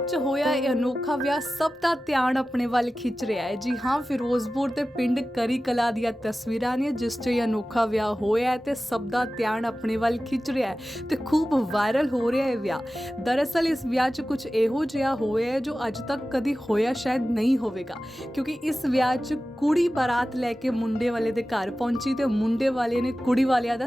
ਪੰਜਾਬ 'ਚ ਹੋਇਆ ਇਹ ਅਨੋਖਾ ਵਿਆਹ ਸਭ ਦਾ ਧਿਆਨ ਆਪਣੇ ਵੱਲ ਖਿੱਚ ਰਿਹਾ ਹੈ। ਜੀ ਹਾਂ, ਫਿਰੋਜ਼ਪੁਰ ਦੇ ਪਿੰਡ ਕਰੀ ਕਲਾ ਦੀਆਂ ਤਸਵੀਰਾਂ ਨੇ, ਜਿਸ 'ਚ ਇਹ ਅਨੋਖਾ ਵਿਆਹ ਹੋਇਆ ਹੈ ਤੇ ਸਭ ਦਾ ਧਿਆਨ ਆਪਣੇ ਵੱਲ ਖਿੱਚ ਰਿਹਾ ਹੈ ਤੇ ਖੂਬ ਵਾਇਰਲ ਹੋ ਰਿਹਾ ਹੈ ਵਿਆਹ। ਦਰਅਸਲ, ਇਸ ਵਿਆਹ 'ਚ ਕੁਝ ਇਹੋ ਜਿਹਾ ਹੋਇਆ ਹੈ ਜੋ ਅੱਜ ਤੱਕ ਕਦੀ ਹੋਇਆ ਸ਼ਾਇਦ ਨਹੀਂ ਹੋਵੇਗਾ। ਕਿਉਂਕਿ ਇਸ ਵਿਆਹ 'ਚ ਕੁੜੀ ਬਾਰਾਤ ਲੈ ਕੇ ਮੁੰਡੇ ਵਾਲੇ ਦੇ ਘਰ ਪਹੁੰਚੀ ਤੇ ਮੁੰਡੇ ਵਾਲੇ ਨੇ ਕੁੜੀ ਵਾਲਿਆਂ ਦਾ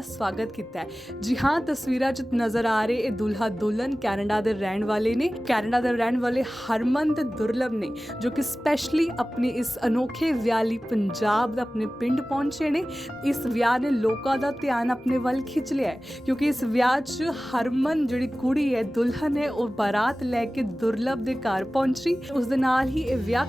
ਸਵਾਗਤ ਕੀਤਾ ਹੈ। ਜੀ ਹਾਂ, ਤਸਵੀਰਾਂ 'ਚ ਨਜ਼ਰ ਆ ਰਹੇ ਇਹ ਦੁਲਹਾ ਦੁਲਹਨ, ਕੈਨੇਡਾ ਦੇ ਰਹਿਣ ਵਾਲੇ ਨੇ। ਕੈਨੇਡਾ ਦੇ ਰਹਿਣ ਵਾਲੇ ਹਰਮਨ ਤੇ ਦੁਰਲਭ ਨੇ, ਜੋ ਕਿ ਸਪੈਸ਼ਲੀ ਆਪਣੇ ਇਸ ਅਨੋਖੇ ਵਿਆਹ ਲਈ ਪੰਜਾਬ ਦਾ ਆਪਣੇ ਪਿੰਡ ਪਹੁੰਚੇ ਨੇ, ਇਸ ਵਿਆਹ ਨੇ ਲੋਕਾਂ ਦਾ ਧਿਆਨ ਆਪਣੇ ਵੱਲ ਖਿੱਚ ਲਿਆ ਹੈ, ਕਿਉਂਕਿ ਇਸ ਵਿਆਹ 'ਚ ਹਰਮਨ ਜਿਹੜੀ ਕੁੜੀ ਹੈ, ਦੁਲਹਨ ਹੈ, ਉਹ ਬਾਰਾਤ ਲੈ ਕੇ ਦੁਰਲਭ ਦੇ ਘਰ ਪਹੁੰਚੀ। ਉਸ ਦੇ ਨਾਲ ਹੀ ਇਹ ਵਿਆਹ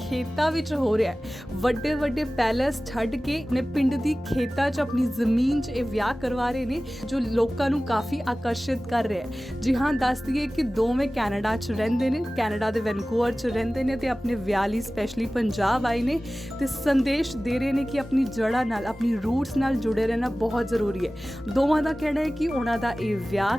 ਖੇਤਾਂ ਵਿੱਚ ਹੋ ਰਿਹਾ ਹੈ। ਵੱਡੇ ਵੱਡੇ ਪੈਲੇਸ ਛੱਡ ਕੇ ਆਪਣੇ ਪਿੰਡ ਦੀ ਖੇਤਾਂ 'ਚ ਆਪਣੀ ਜ਼ਮੀਨ 'ਚ ਇਹ ਵਿਆਹ ਕਰਵਾ ਰਹੇ ਨੇ, ਜੋ ਲੋਕਾਂ ਨੂੰ ਕਾਫੀ ਆਕਰਸ਼ਿਤ ਕਰ ਰਿਹਾ ਹੈ। ਜੀ ਹਾਂ, ਦੱਸ ਦਈਏ ਕਿ ਦੋਵੇਂ ਕੈਨੇਡਾ 'ਚ ਰਹਿੰਦੇ ਨੇ ਕੈਨੇਡਾ ਦੇ ਵੈਨਕੂਵਰ 'ਚ ਰਹਿੰਦੇ ਨੇ ਤੇ ਆਪਣੇ ਵਿਆਹ ਲਈ ਸਪੈਸ਼ਲੀ ਪੰਜਾਬ ਆਏ ਨੇ ਤੇ ਸੰਦੇਸ਼ ਦੇ ਰਹੇ ਨੇ ਕਿ ਆਪਣੀ ਜੜ੍ਹਾਂ ਨਾਲ, ਆਪਣੀ ਰੂਟਸ ਨਾਲ ਜੁੜੇ ਰਹਿਣਾ ਬਹੁਤ ਜ਼ਰੂਰੀ ਹੈ। ਦੋਵਾਂ ਦਾ ਕਹਿਣਾ ਹੈ ਕਿ ਉਹਨਾਂ ਦਾ ਇਹ ਵਿਆਹ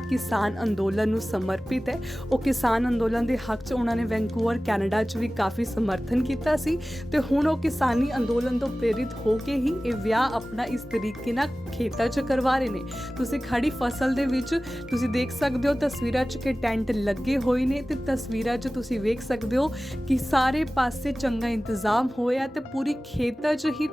ਕਿਸਾਨ ਅੰਦੋਲਨ ਨੂੰ ਸਮਰਪਿਤ ਹੈ। ਉਹ ਕਿਸਾਨ ਅੰਦੋਲਨ ਦੇ ਹੱਕ 'ਚ ਉਹਨਾਂ ਨੇ ਵੈਨਕੂਵਰ, ਕੈਨੇਡਾ 'ਚ ਵੀ ਕਾਫੀ ਸਮਰਥਨ ਕੀਤਾ ਸੀ ਤੇ ਹੁਣ ਉਹ ਕਿਸਾਨੀ ਅੰਦੋਲਨ ਤੋਂ ਪ੍ਰੇਰਿਤ ਹੋ ਕੇ ਹੀ ਇਹ ਵਿਆਹ ਆਪਣਾ ਇਸ ਤਰੀਕੇ ਨਾਲ ਖੇਤਾਂ 'ਚ ਕਰਵਾ ਰਹੇ ਨੇ। ਤੁਸੀਂ ਖੜੀ ਫਸਲ ਦੇ ਵਿੱਚ, ਤੁਸੀਂ ਦੇਖ ਸਕਦੇ ਹੋ ਤਸਵੀਰਾਂ 'ਚ ਕਿ ਟੈਂਟ ਲੱਗੇ ਹੋਏ ਨੇ ਤੇ ਤਸਵੀਰਾਂ 'ਚ ਤੁਸੀਂ ਵੇਖ ਸਕਦੇ ਹੋ ਕਿ ਸਾਰੇ ਪਾਸੇ ਚੰਗਾ ਇੰਤਜ਼ਾਮ ਹੋਇਆ ਤੇ ਪੂਰੀ ਖੇਤਾਂ 'ਚ ਹੀ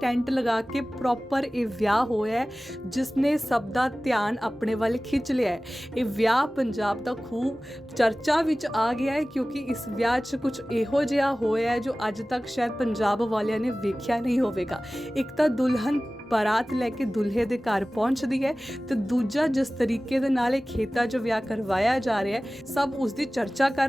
ਟੈਂਟ ਲਗਾ ਕੇ ਪ੍ਰੋਪਰ ਇਹ ਵਿਆਹ ਹੋਇਆ ਹੈ ਜਿਸ ਨੇ ਸਭ ਦਾ ਧਿਆਨ ਆਪਣੇ ਵੱਲ ਖਿੱਚ ਲਿਆ ਇਹ ਵਿਆਹ ਪੰਜਾਬ ਦਾ ਖੂਬ ਚਰਚਾ ਵਿੱਚ ਆ ਗਿਆ ਹੈ, ਕਿਉਂਕਿ ਇਸ ਵਿਆਹ 'ਚ ਕੁਝ ਇਹੋ ਜਿਹਾ ਹੋਇਆ ਜੋ ਅੱਜ ਤੱਕ ਸ਼ਾਇਦ ਪੰਜਾਬ ਵਾਲਿਆਂ ਨੇ ਵੇਖਿਆ ਨਹੀਂ ਹੋਵੇਗਾ। ਇੱਕ ਤਾਂ ਦੁਲਹਨ ਬਾਰਾਤ ਲੈ ਕੇ ਦੁਲਹੇ ਦੇ ਘਰ ਪਹੁੰਚਦੀ ਹੈ ਤੇ ਦੂਜਾ ਜਿਸ ਤਰੀਕੇ ਦੇ ਨਾਲ ਇਹ ਖੇਤਾਂ 'ਚ ਵਿਆਹ ਕਰਵਾਇਆ ਜਾ ਰਿਹਾ ਹੈ, ਸਭ ਉਸ ਦੀ ਚਰਚਾ ਕਰ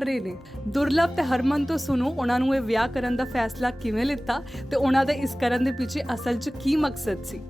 ਰਹੇ ਨੇ। ਦੁਰਲਭ ਤੇ ਹਰਮਨ ਤੋਂ ਸੁਣੋ, ਉਹਨਾਂ ਨੂੰ ਇਹ ਵਿਆਹ ਕਰਨ ਦਾ ਫੈਸਲਾ ਕਿਵੇਂ ਲਿੱਤਾ ਤੇ ਉਹਨਾਂ ਦੇ ਇਸ ਕਰਨ ਦੇ ਪਿੱਛੇ ਅਸਲ 'ਚ ਕੀ ਮਕਸਦ ਸੀ?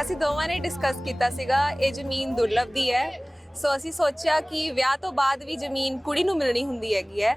ਅਸੀਂ ਦੋਵਾਂ ਨੇ ਡਿਸਕਸ ਕੀਤਾ ਸੀਗਾ, ਇਹ ਜ਼ਮੀਨ ਦੁਰਲਭ ਦੀ ਹੈ। ਸੋ ਅਸੀਂ ਸੋਚਿਆ ਕਿ ਵਿਆਹ ਤੋਂ ਬਾਅਦ ਵੀ ਜ਼ਮੀਨ ਕੁੜੀ ਨੂੰ ਮਿਲਣੀ ਹੁੰਦੀ ਹੈਗੀ ਹੈ।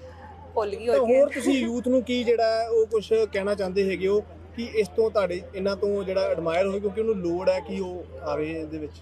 ਭੁੱਲ ਗਈ ਹੋਈ ਹੋਰ ਤੁਸੀਂ ਯੂਥ ਨੂੰ ਕੀ ਜਿਹੜਾ ਉਹ ਕੁਝ ਕਹਿਣਾ ਚਾਹੁੰਦੇ ਹੈਗੇ ਹੋ ਕਿ ਇਸ ਤੋਂ ਤੁਹਾਡੇ ਇਹਨਾਂ ਤੋਂ ਜਿਹੜਾ ਐਡਮਾਇਰ ਹੋਵੇ ਕਿਉਂਕਿ ਉਹਨੂੰ ਲੋੜ ਹੈ ਕਿ ਉਹ ਆਵੇ ਇਹਦੇ ਵਿੱਚ?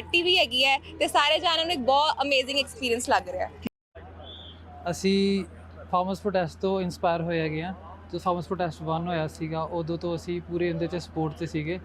ਕੱਟੀ ਵੀ ਹੈਗੀ ਹੈ ਤੇ ਸਾਰੇ ਜਾਣਾਂ ਨੂੰ ਇੱਕ ਬਹੁਤ ਅਮੇਜ਼ਿੰਗ ਐਕਸਪੀਰੀਅੰਸ ਲੱਗ ਰਿਹਾ ਹੈ। ਅਸੀਂ ਫਾਰਮਰਸ ਪ੍ਰੋਟੈਸਟ ਤੋਂ ਇਨਸਪਾਇਰ ਹੋਏ ਹੈਗੇ ਆ ਜਦੋਂ ਫਾਰਮਰਸ ਪ੍ਰੋਟੈਸਟ 1 ਹੋਇਆ ਸੀਗਾ ਉਦੋਂ ਤੋਂ ਅਸੀਂ ਪੂਰੇ ਉਹਦੇ 'ਚ ਸਪੋਰਟ 'ਤੇ ਸੀਗੇ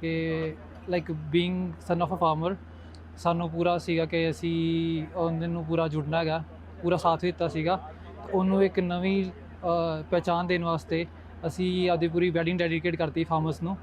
ਕਿ like being son of a farmer ਸਾਨੂੰ ਪੂਰਾ ਸੀਗਾ ਕਿ ਅਸੀਂ ਉਹਦੇ ਨੂੰ ਪੂਰਾ ਜੁੜਨਾ ਹੈਗਾ ਪੂਰਾ ਸਾਥ ਦਿੱਤਾ ਸੀਗਾ। ਉਹਨੂੰ ਇੱਕ ਨਵੀਂ ਅ, ਪਹਿਚਾਣ ਦੇਣ ਵਾਸਤੇ ਅਸੀਂ ਆਪਦੀ ਪੂਰੀ ਵੈਡਿੰਗ ਡੈਡੀਕੇਟ ਕਰਤੀ ਫਾਰਮਰਸ ਨੂੰ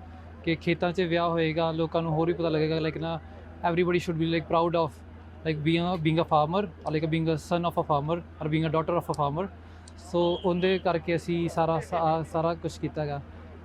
ਕਿ ਖੇਤਾਂ 'ਚ ਵਿਆਹ ਹੋਏਗਾ ਲੋਕਾਂ ਨੂੰ ਹੋਰ ਵੀ ਪਤਾ ਲੱਗੇਗਾ ਲਾਈਕ ਨਾ everybody should be like proud of like being a being a farmer or like being a son of a farmer or being a daughter of a farmer. ਸੋ ਉਹਦੇ ਕਰਕੇ ਅਸੀਂ ਸਾਰਾ ਸਾਰਾ ਕੁਝ ਕੀਤਾ ਹੈਗਾ।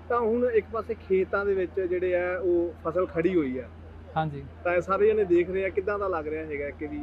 ਤਾਂ ਹੁਣ ਇੱਕ ਪਾਸੇ ਖੇਤਾਂ ਦੇ ਵਿੱਚ ਜਿਹੜੇ ਆ ਉਹ ਫਸਲ ਖੜੀ ਹੋਈ ਹੈ ਹਾਂਜੀ। ਤਾਂ ਸਾਰੇ ਜਣੇ ਦੇਖ ਰਹੇ ਆ ਕਿੱਦਾਂ ਦਾ ਲੱਗ ਰਿਹਾ ਹੈਗਾ ਕਿ ਵੀ?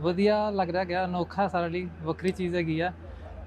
ਵਧੀਆ ਲੱਗ ਰਿਹਾ ਗਿਆ ਅਨੋਖਾ ਸਾਰਿਆਂ ਲਈ ਵੱਖਰੀ ਚੀਜ਼ ਹੈਗੀ ਆ।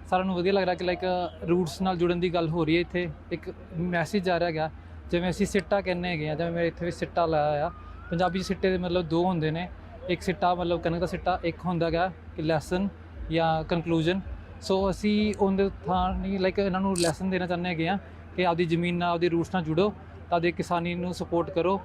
ਸਾਰਿਆਂ ਨੂੰ ਵਧੀਆ ਲੱਗ ਰਿਹਾ ਕਿ ਲਾਈਕ ਰੂਟਸ ਨਾਲ ਜੁੜਨ ਦੀ ਗੱਲ ਹੋ ਰਹੀ ਹੈ ਇੱਥੇ। ਇੱਕ ਮੈਸੇਜ ਜਾ ਰਿਹਾ ਹੈਗਾ ਜਿਵੇਂ ਅਸੀਂ ਸਿੱਟਾ ਕਹਿੰਦੇ ਹੈਗੇ ਆ ਜਿਵੇਂ ਮੇਰੇ ਇੱਥੇ ਵੀ ਸਿੱਟਾ ਲਾਇਆ ਆ। ਪੰਜਾਬੀ ਸਿੱਟੇ ਦੇ ਮਤਲਬ ਦੋ ਹੁੰਦੇ ਨੇ। ਇੱਕ ਸਿੱਟਾ ਮਤਲਬ ਕਣਕ ਦਾ ਸਿੱਟਾ ਇੱਕ ਹੁੰਦਾ ਹੈਗਾ ਕਿ ਲੈਸਨ ਜਾਂ ਕਨਕਲੂਜਨ ਸੋ ਅਸੀਂ ਉਹਦੇ ਥਾਂ ਨਹੀਂ ਲਾਈਕ ਇਹਨਾਂ ਨੂੰ ਲੈਸਨ ਦੇਣਾ ਚਾਹੁੰਦੇ ਹੈਗੇ ਆ ਕਿ ਆਪਦੀ ਜ਼ਮੀਨ ਨਾਲ ਆਪਦੀ ਰੂਟਸ ਨਾਲ ਜੁੜੋ ਤਾਂ ਦੇ ਕਿਸਾਨੀ ਨੂੰ ਸਪੋਰਟ ਕਰੋ।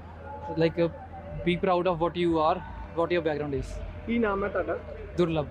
Like be proud of what you are what your background is ਕੀ ਨਾਮ ਹੈ ਤੁਹਾਡਾ? ਦੁਰਲਭ।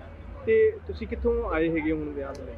ਤੇ ਤੁਸੀਂ ਕਿੱਥੋਂ ਆਏ ਹੈਗੇ ਹੁਣ ਵਿਆਹ ਦੇ ਲਈ?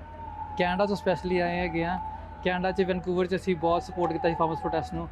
ਕੈਨੇਡਾ ਤੋਂ ਸਪੈਸ਼ਲੀ ਆਏ ਹੈਗੇ ਆ ਕੈਨੇਡਾ 'ਚ ਵੈਨਕੂਵਰ 'ਚ ਅਸੀਂ ਬਹੁਤ ਸਪੋਰਟ ਕੀਤਾ ਸੀ ਫਾਰਮਰਸ ਪ੍ਰੋਟੈਸਟ ਨੂੰ।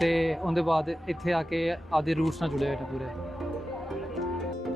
ਤੇ ਉਹਦੇ ਬਾਅਦ ਇੱਥੇ ਆ ਕੇ ਆਪਦੇ ਰੂਟਸ ਨਾਲ ਜੁੜੇ ਹੋਏ ਨੇ ਪੂਰੇ।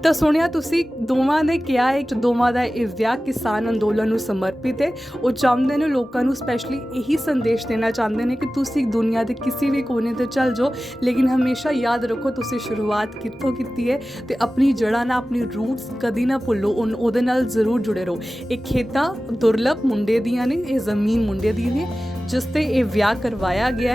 ਤਾਂ ਸੁਣਿਆ ਤੁਸੀਂ, ਦੋਵਾਂ ਨੇ ਕਿਹਾ ਹੈ ਕਿ ਦੋਵਾਂ ਦਾ ਇਹ ਵਿਆਹ ਕਿਸਾਨ ਅੰਦੋਲਨ ਨੂੰ ਸਮਰਪਿਤ ਹੈ। ਉਹ ਚਾਹੁੰਦੇ ਨੇ ਲੋਕਾਂ ਨੂੰ ਸਪੈਸ਼ਲੀ ਇਹੀ ਸੰਦੇਸ਼ ਦੇਣਾ ਚਾਹੁੰਦੇ ਨੇ ਕਿ ਤੁਸੀਂ ਦੁਨੀਆ ਦੇ ਕਿਸੇ ਵੀ ਕੋਨੇ ਤੇ ਚੱਲ ਜਾਓ, ਲੇਕਿਨ ਹਮੇਸ਼ਾ ਯਾਦ ਰੱਖੋ ਤੁਸੀਂ ਸ਼ੁਰੂਆਤ ਕਿੱਥੋਂ ਕੀਤੀ ਹੈ ਤੇ ਆਪਣੀ ਜੜ੍ਹਾਂ ਨਾਲ ਆਪਣੀ ਰੂਟਸ ਕਦੀ ਨਾ ਭੁੱਲੋ, ਉਨ- ਉਹਦੇ ਨਾਲ ਜ਼ਰੂਰ ਜੁੜੇ ਰਹੋ। ਇਹ ਖੇਤਾਂ ਦੁਰਲਭ ਮੁੰਡੇ ਦੀਆਂ ਨੇ, ਇਹ ਜ਼ਮੀਨ ਮੁੰਡੇ ਦੀ ਨੇ। ਜਿਸ ਤੇ ਇਹ ਵਿਆਹ ਕਰਵਾਇਆ ਗਿਆ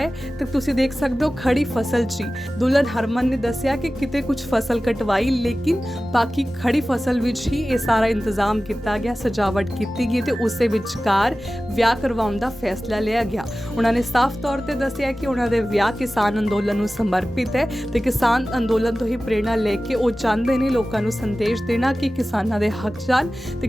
ਹੈ, ਤੇ ਤੁਸੀਂ ਦੇਖ ਸਕਦੇ ਹੋ ਖੜੀ ਫਸਲ 'ਚ ਹੀ। ਦੁਲਹਨ ਹਰਮਨ ਨੇ ਦੱਸਿਆ ਕਿ ਕਿਤੇ ਕੁਝ ਫਸਲ ਕਟਵਾਈ, ਲੇਕਿਨ ਬਾਕੀ ਖੜੀ ਫਸਲ ਵਿੱਚ ਹੀ ਇਹ ਸਾਰਾ ਇੰਤਜ਼ਾਮ ਕੀਤਾ ਗਿਆ, ਸਜਾਵਟ ਕੀਤੀ ਗਈ ਤੇ ਉਸੇ ਵਿਚਕਾਰ ਵਿਆਹ ਕਰਵਾਉਣ ਦਾ ਫੈਸਲਾ ਲਿਆ ਗਿਆ ਉਹਨਾਂ ਨੇ ਸਾਫ਼ ਤੌਰ ਤੇ ਦੱਸਿਆ ਕਿ ਉਹਨਾਂ ਦੇ ਵਿਆਹ ਕਿਸਾਨ ਅੰਦੋਲਨ ਨੂੰ ਸਮਰਪਿਤ ਹੈ ਤੇ ਕਿਸਾਨ ਅੰਦੋਲਨ ਤੋਂ ਹੀ ਪ੍ਰੇਰਣਾ ਲੈ ਕੇ ਉਹ ਚਾਹੁੰਦੇ ਨੇ ਲੋਕਾਂ ਨੂੰ ਸੰਦੇਸ਼ ਦੇਣਾ ਕਿ ਕਿਸਾਨਾਂ ਦੇ ਹੱਕ ਜਾਣ ਤੇ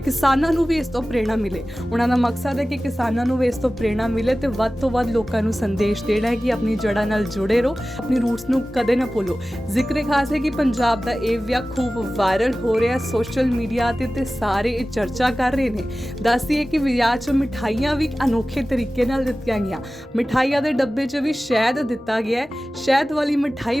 ਕਿਸਾਨਾਂ ਨੂੰ ਵੀ ਇਸ ਤੋਂ ਪ੍ਰੇਰਣਾ ਮਿਲੇ ਉਹਨਾਂ ਦਾ ਮਕਸਦ ਹੈ ਕਿ ਕਿਸਾਨਾਂ ਨੂੰ ਵੀ ਇਸ ਤੋਂ ਪ੍ਰੇਰਣਾ ਮਿਲੇ ਤੇ ਵੱਧ ਤੋਂ ਵੱਧ ਲੋਕਾਂ ਨੂੰ ਸੰਦੇਸ਼ ਦੇਣਾ ਹੈ ਕਿ ਆਪਣੀ ਜੜ੍ਹਾਂ ਨਾਲ ਜੁੜੇ ਰਹੋ, ਆਪਣੀ ਰੂਟਸ ਨੂੰ ਕਦੇ ਨਾ ਭੁੱਲੋ। ਜ਼ਿਕਰ ਖਾਸ ਹੈ ਕਿ ਪੰਜਾਬ ਦਾ ਇਹ ਵਿਆਹ ਖੂਬ ਵਾਇਰਲ ਹੋ ਰਿਹਾ ਸੋਸ਼ਲ ਮੀਡੀਆ ਤੇ ਤੇ ਸਾਰੇ ਇਹ ਚਰਚਾ ਕਰ ਰਹੇ ਨੇ। ਦੱਸਦੀਏ ਕਿ ਵਿਆਹ 'ਚ ਮਿਠਾਈਆਂ ਵੀ ਅਨੋਖੇ ਤਰੀਕੇ ਨਾਲ ਦਿੱਤੀਆਂ ਗਈਆਂ। ਮਿਠਾਈਆਂ ਦੇ ਡੱਬੇ 'ਚ ਵੀ ਸ਼ਹਿਦ ਦਿੱਤਾ ਗਿਆ ਹੈ, ਸ਼ਹਿਦ ਵਾਲੀ ਮਿਠਾਈ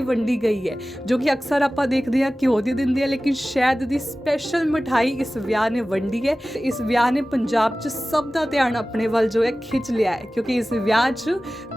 ਵੰਡੀ ਗਈ ਹੈ, ਜੋ ਕਿ ਅਕਸਰ ਆਪਾਂ ਦੇਖਦੇ ਹਾਂ ਘਿਓ ਦੀ ਦਿੰਦੇ ਆ ਲੇਕਿਨ ਸ਼ਹਿਦ ਦੀ ਸਪੈਸ਼ਲ ਮਿਠਾਈ ਇਸ ਵਿਆਹ ਨੇ ਵੰਡੀ ਹੈ। ਇਸ ਵਿਆਹ ਨੇ ਪੰਜਾਬ 'ਚ ਸਭ ਦਾ ਧਿਆਨ ਆਪਣੇ ਵੱਲ ਜੋ ਹੈ ਖਿੱਚ ਲਿਆ ਹੈ, ਕਿਉਂਕਿ ਇਸ ਵਿਆਹ 'ਚ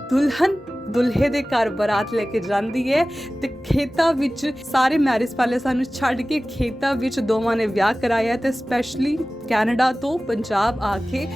ਦੁਲਹਨ, ਦੁਲਹੇ ਦੇ ਘਰ ਬਰਾਤ ਲੈ ਕੇ ਜਾਂਦੀ ਹੈ ਤੇ ਖੇਤਾਂ ਵਿੱਚ ਸਾਰੇ ਮੈਰਿਜ ਪੈਲੇਸਾਂ ਨੂੰ ਛੱਡ ਕੇ ਖੇਤਾਂ ਵਿੱਚ ਦੋਵਾਂ ਨੇ ਵਿਆਹ ਕਰਾਇਆ ਤੇ ਸਪੈਸ਼ਲੀ ਕੈਨੇਡਾ ਤੋਂ ਪੰਜਾਬ ਆ ਕੇ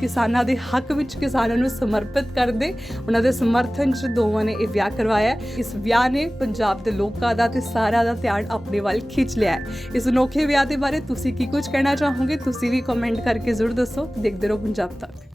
ਕਿਸਾਨਾਂ ਦੇ ਹੱਕ ਵਿੱਚ ਕਿਸਾਨਾਂ ਨੂੰ ਸਮਰਪਿਤ ਕਰਦੇ, ਉਹਨਾਂ ਦੇ ਸਮਰਥਨ 'ਚ ਦੋਵਾਂ ਨੇ ਇਹ ਵਿਆਹ ਕਰਵਾਇਆ। ਇਸ ਵਿਆਹ ਨੇ ਪੰਜਾਬ ਦੇ ਲੋਕਾਂ ਦਾ ਤੇ ਸਾਰਿਆਂ ਦਾ ਧਿਆਨ ਆਪਣੇ ਵੱਲ ਖਿੱਚ ਲਿਆ ਇਸ ਅਨੋਖੇ ਵਿਆਹ ਦੇ ਬਾਰੇ ਤੁਸੀਂ ਕੀ ਕੁਝ ਕਹਿਣਾ ਚਾਹੋਗੇ? ਤੁਸੀਂ ਵੀ ਕਮੈਂਟ ਕਰਕੇ ਜ਼ਰੂਰ ਦੱਸੋ। ਦੇਖਦੇ ਰਹੋ ਪੰਜਾਬ ਤੱਕ।